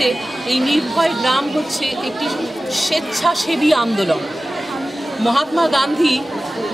মুহূর্তে এই নির্ভয় গ্রাম হচ্ছে একটি স্বেচ্ছাসেবী আন্দোলন। মহাত্মা গান্ধী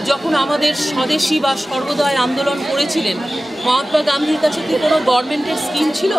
যখন আমাদের স্বদেশী বা সর্বদয় আন্দোলন করেছিলেন, মহাত্মা গান্ধীর কাছে কি কোনো গভর্নমেন্টের স্কিম ছিল?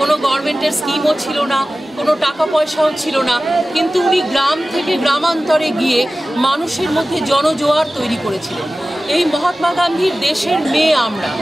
কোনো গভর্নমেন্টের স্কিমও ছিল না, কোনো টাকা পয়সাও ছিল না। কিন্তু উনি গ্রাম থেকে গ্রামান্তরে গিয়ে মানুষের মধ্যে জনজোয়ার তৈরি করেছিলেন। এই মহাত্মা গান্ধীর দেশের মেয়ে আমরা।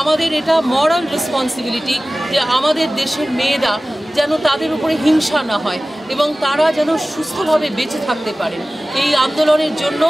আমাদের এটা মরাল রেসপন্সিবিলিটি যে আমাদের দেশের মেয়েরা যেন তাদের উপরে হিংসা না হয় এবং তারা যেন সুস্থভাবে বেঁচে থাকতে পারেন। এই আন্দোলনের জন্য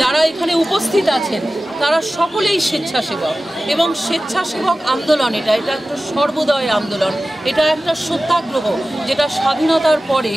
যারা এখানে উপস্থিত আছেন, তারা সকলেই স্বেচ্ছাসেবক এবং স্বেচ্ছাসেবক আন্দোলন এটা। এটা একটা সর্বোদয় আন্দোলন। এটা একটা সত্যাগ্রহ যেটা স্বাধীনতার পরে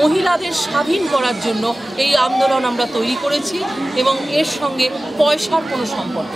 মহিলাদের স্বাধীন করার জন্য এই আন্দোলন আমরা তৈরি করেছি এবং এর সঙ্গে পয়সার কোনো সম্পর্ক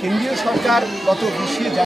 কেন্দ্রীয় সরকার গত বিশে